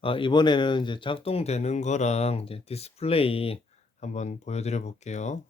아, 이번에는 이제 작동되는 거랑 이제 디스플레이 한번 보여드려 볼게요.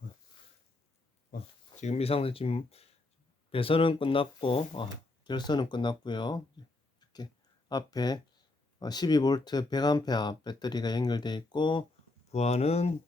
어, 지금 이 상태 지금 배선은 끝났고 아, 결선은 끝났고요. 이렇게 앞에 12V 100A 배터리가 연결되어 있고 부하는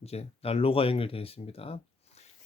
이제 난로가 연결되어 있습니다.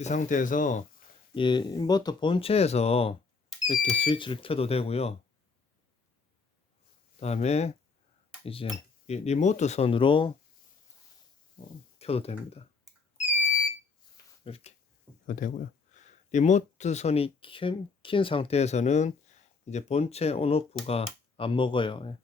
이 상태에서 이 인버터 본체에서 이렇게 스위치를 켜도 되고요. 다음에 이제 이 리모트 선으로 어, 켜도 됩니다. 이렇게 켜도 되고요. 리모트 선이 킨, 킨 상태에서는 이제 본체 온오프가 안 먹어요. 예,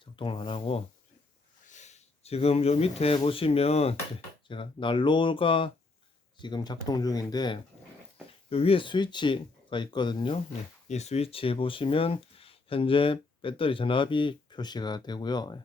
작동을 안 하고 지금 요 밑에 보시면 제가 난로가 지금 작동 중인데 요 위에 스위치가 있거든요. 네, 이 스위치에 보시면 현재 배터리 전압이 표시가 되고요.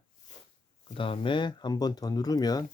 그 다음에 한 번 더 누르면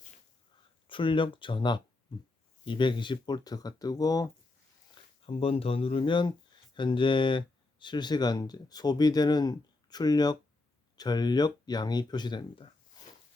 출력 전압 220V가 뜨고 한 번 더 누르면 현재 실시간 소비되는 출력 전력 양이 표시됩니다.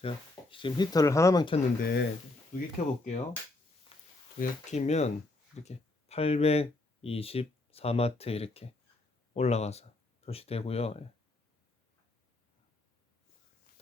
자, 지금 히터를 하나만 켰는데 두 개 켜볼게요. 두개 키면 이렇게 824마트 이렇게 올라가서 표시되고요.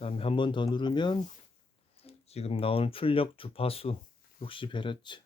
다음에 한 번 더 누르면 지금 나오는 출력 주파수 60Hz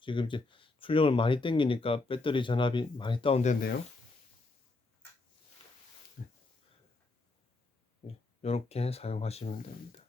지금 이제 출력을 많이 땡기니까 배터리 전압이 많이 다운된대요. 이렇게 사용하시면 됩니다.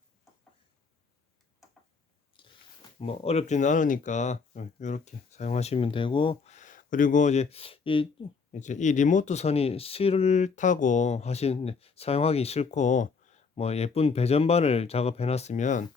뭐 어렵지는 않으니까 이렇게 사용하시면 되고 그리고 이제 이 이제 이 리모트 선이 싫다고 하신 사용하기 싫고 뭐 예쁜 배전반을 작업해 놨으면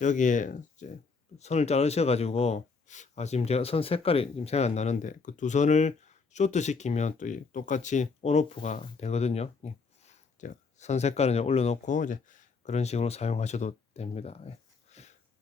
여기에 이제 선을 자르셔 가지고 아 지금 제가 선 색깔이 지금 생각 안 나는데 그 두 선을 쇼트 시키면 또 똑같이 온오프가 되거든요. 예. 선 색깔을 올려놓고 이제 그런 식으로 사용하셔도 됩니다. 예.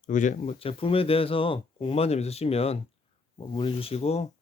그리고 이제 뭐 제품에 대해서 궁금한 점 있으시면 뭐 문의 주시고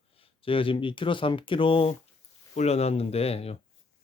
제가 지금 2kg, 3kg 올려놨는데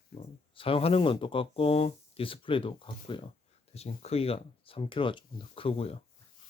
뭐 사용하는 건 똑같고 디스플레이도 같고요. 대신 크기가 3kg가 조금 더 크고요.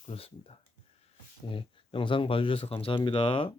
그렇습니다. 예, 영상 봐주셔서 감사합니다.